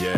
Yeah.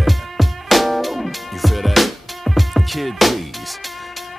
You feel that? Kid, please.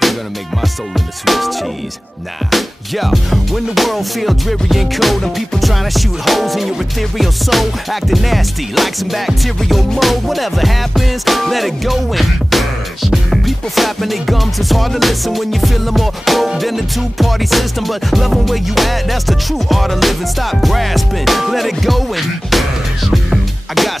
You're gonna make my soul into Swiss cheese. Nah. Yeah, when the world feels dreary and cold and people trying to shoot holes in your ethereal soul, acting nasty like some bacterial mold. Whatever happens, let it go and people flapping their gums. It's hard to listen when you're feeling more broke than the two-party system. But loving where you at, that's the true art of living. Stop grasping, let it go and I got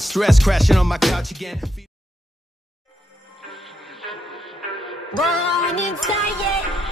stress crashing on my couch again. Born inside, yeah.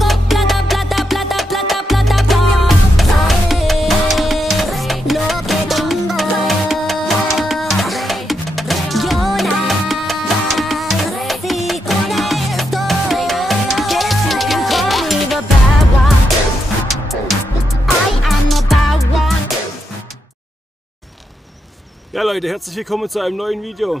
Ja Leute, herzlich willkommen zu einem neuen Video.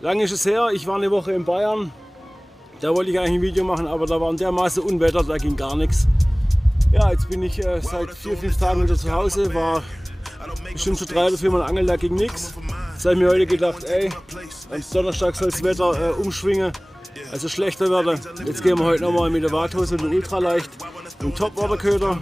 Lange ist es her, ich war eine Woche in Bayern. Da wollte ich eigentlich ein Video machen, aber da waren dermaßen Unwetter, da ging gar nichts. Ja, jetzt bin ich äh, seit vier, fünf Tagen wieder zu Hause, war bestimmt schon drei oder vier Mal angeln, da ging nichts. Jetzt habe ich mir heute gedacht, ey, am Donnerstag soll das Wetter äh, umschwingen, also schlechter werden. Jetzt gehen wir heute nochmal mit der Warthose und dem Ultraleicht und Top-Waterköder.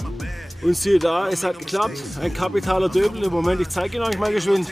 Und siehe da, es hat geklappt, ein kapitaler Döbel. Im Moment, ich zeige ihn euch mal geschwind.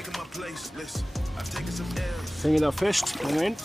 Ich hänge da fest, Moment.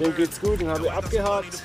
Dem geht's gut, den habe ich abgehakt.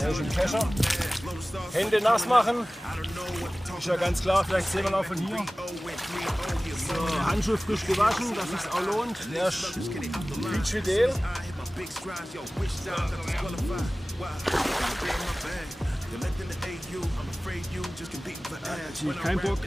Der ist im Kescher. Hände nass machen. Ist ja ganz klar, vielleicht sehen wir auch von hier. So, Handschuh frisch gewaschen, dass es auch lohnt. Der ist quietschfidel. Keinen Bock.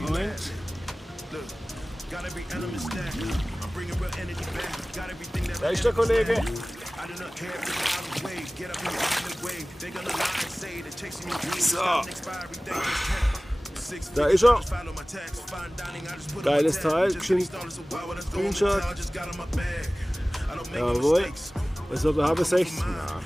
Moment. Der Kollege. So. Da ist er. Geiles Teil. Screenshot. Jawohl. Was wird er haben? 16? Na.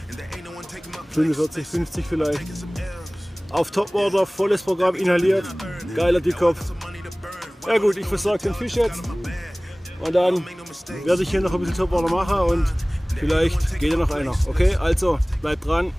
45, 50 vielleicht. Auf Topwater, volles Programm inhaliert. Geiler Dickkopf. Ja gut, ich versorge den Fisch jetzt. Und dann werde ich hier noch ein bisschen Topwater machen und vielleicht geht ja noch einer. Okay, also bleibt dran.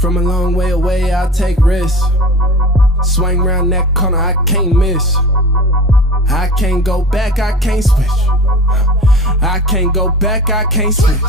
From a long way away, I'll take risks. Swing round that corner, I can't miss. I can't go back, I can't switch. I can't go back, I can't switch.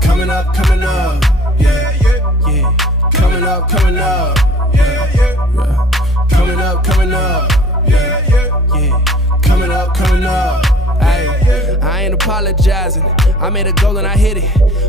Coming up, coming up, yeah, yeah, yeah. Coming up, coming up, yeah, yeah, yeah. Coming up, coming up, yeah, yeah, yeah. Coming up, coming up. Ay, I ain't apologizing. I made a goal and I hit it.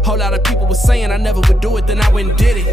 Whole lot of people was saying I never would do it, then I went and did it.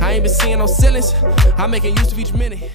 I ain't been seeing no ceilings. I'm making use of each minute.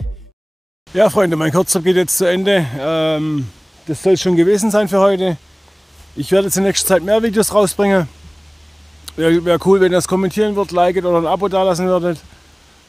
Ja, Freunde, mein Kurztrip geht jetzt zu Ende. Ähm, das soll schon gewesen sein für heute. Ich werde jetzt in nächster Zeit mehr Videos rausbringen. Wäre wär cool, wenn ihr das kommentieren würdet, liket oder ein Abo dalassen würdet.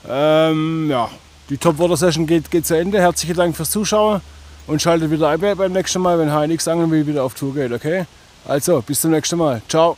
Ähm, ja, die Top Water Session geht, geht zu Ende. Herzlichen Dank fürs Zuschauen und schaltet wieder ein beim nächsten Mal, wenn HNX Angeln wieder auf Tour geht, okay? Also, bis zum nächsten Mal. Ciao.